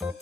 タン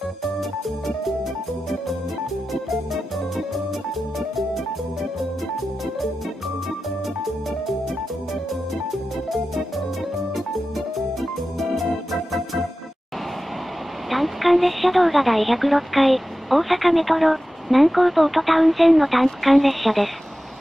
ク間列車動画第106回、大阪メトロ、南港ポートタウン線のタンク間列車です。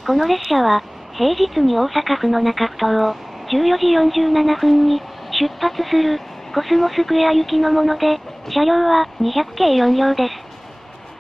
この列車は、平日に大阪府の中区等を、14時47分に、出発する、コスモスクエア行きのもので、車両は200系4両です。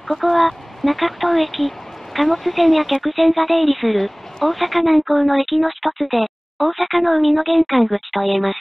ここは、中区東駅、貨物船や客船が出入りする、大阪南港の駅の一つで、大阪の海の玄関口と言えます。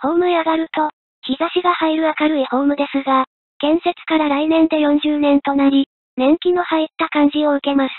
ホームへ上がると、日差しが入る明るいホームですが、建設から来年で40年となり、年季の入った感じを受けます。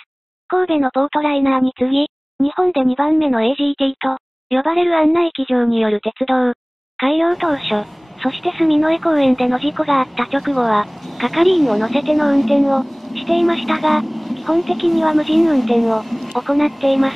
神戸のポートライナーに次ぎ、日本で2番目の AGT と、呼ばれる案内機場による鉄道。開業当初、そして住之江公園での事故があった直後は、係員を乗せての運転をしていましたが、基本的には無人運転を行っています。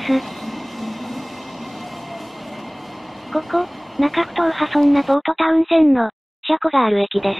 ここ、中区東破損なポートタウン線の車庫がある駅です。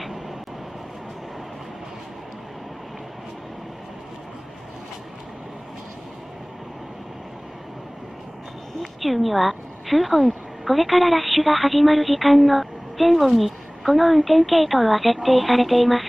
日中には、数本、これからラッシュが始まる時間の前後に、この運転系統は設定されています。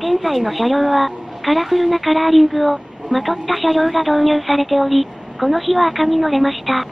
現在の車両は、カラフルなカラーリングをまとった車両が導入されており、この日は赤に乗れました。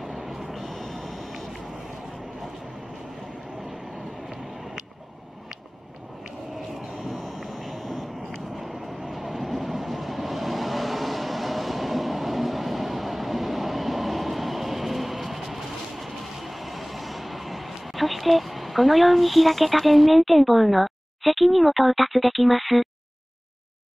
して、このように開けた全面展望の席にも到達できます。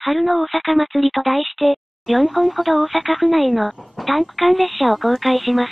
春の大阪祭りと題して、4本ほど大阪府内のタンク間列車を公開します。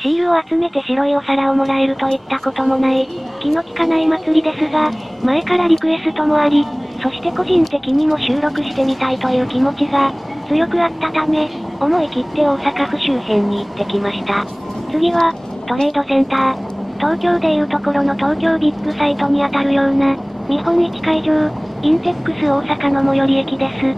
シールを集めて白いお皿をもらえるといったこともない、気の利かない祭りですが、前からリクエストもあり、そして個人的にも収録してみたいという気持ちが強くあったため、思い切って大阪府周辺に行ってきました。次は、トレードセンター。東京でいうところの東京ビッグサイトにあたるような、見本市会場、インテックス大阪の最寄り駅です。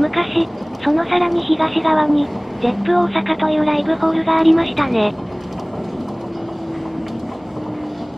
昔、そのさらに東側に、 Zepp 大阪というライブホールがありましたね。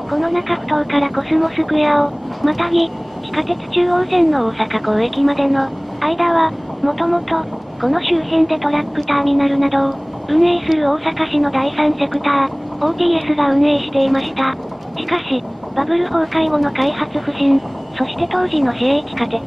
この中ふ頭からコスモスクエアを、またぎ、地下鉄中央線の大阪港駅までの、間は、もともと、この周辺でトラックターミナルなどを、運営する大阪市の第三セクター、OTS が運営していました。しかし、バブル崩壊後の開発不振、そして当時の市営地下鉄、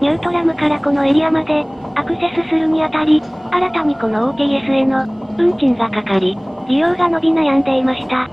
ニュートラムからこのエリアまで、アクセスするにあたり、新たにこの OTS への、運賃がかかり、利用が伸び悩んでいました。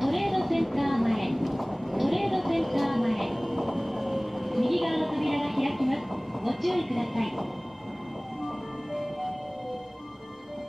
トレードセンター前、トレードセンター前、右側の扉が開きます。ご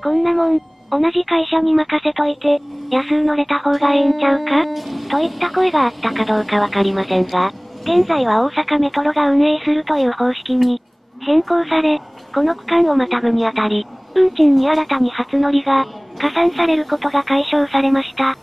こんなもん、同じ会社に任せといて、安う乗れた方がええんちゃうか？といった声があったかどうかわかりませんが、現在は大阪メトロが運営するという方式に変更され、この区間をまたぐにあたり、運賃に新たに初乗りが加算されることが解消されました。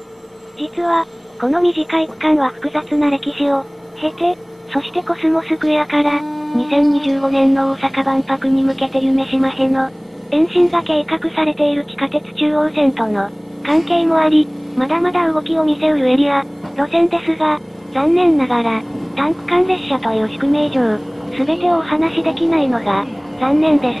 実は、この短い区間は複雑な歴史を経て、そしてコスモスクエアから、2025年の大阪万博に向けて夢島への延伸が計画されている地下鉄中央線との関係もあり、まだまだ動きを見せうるエリア、路線ですが、残念ながら、タンク間列車という宿命上、すべてをお話しできないのが、残念です。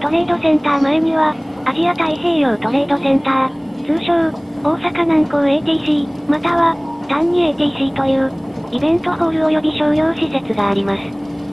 トレードセンター前には、アジア太平洋トレードセンター、通称、大阪南港 ATC、または、単に ATC という、イベントホール及び商業施設があります。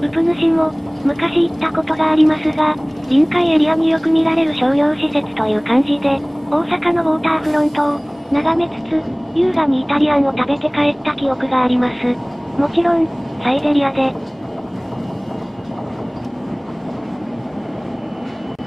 ウプ主も、昔行ったことがありますが、臨海エリアによく見られる商業施設という感じで、大阪のウォーターフロントを、眺めつつ、優雅にイタリアンを食べて帰った記憶があります。もちろん、サイゼリアで。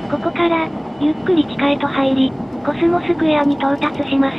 ここから、ゆっくり地下へと入り、コスモスクエアに到達します。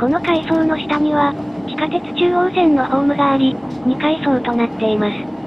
この階層の下には、下鉄中央線のホームがあり、2階層となっています。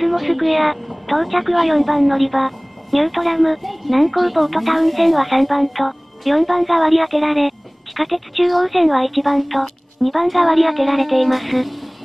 スモスクエア、到着は4番乗り場。ニュートラム、南港ポートタウン線は3番と、4番が割り当てられ、地下鉄中央線は1番と、2番が割り当てられています。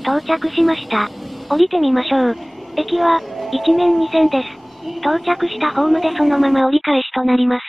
到着しました。降りてみましょう。駅は、一面2線です。到着したホームでそのまま折り返しとなります。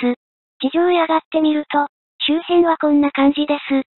地上へ上がってみると、周辺はこんな感じです。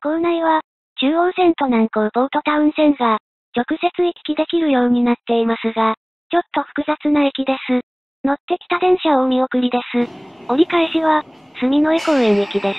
構内は、中央線と南港ポートタウン線が、直接行き来できるようになっていますが、ちょっと複雑な駅です。乗ってきた電車をお見送りです。折り返しは、住之江公園駅です。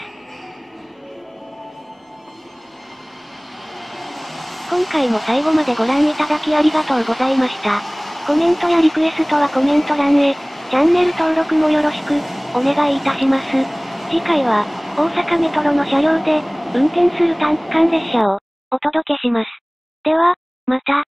今回も最後までご覧いただきありがとうございました。コメントやリクエストはコメント欄へ、チャンネル登録もよろしく、お願いいたします。次回は、大阪メトロの車両で、運転する短期間列車を、お届けします。では、また。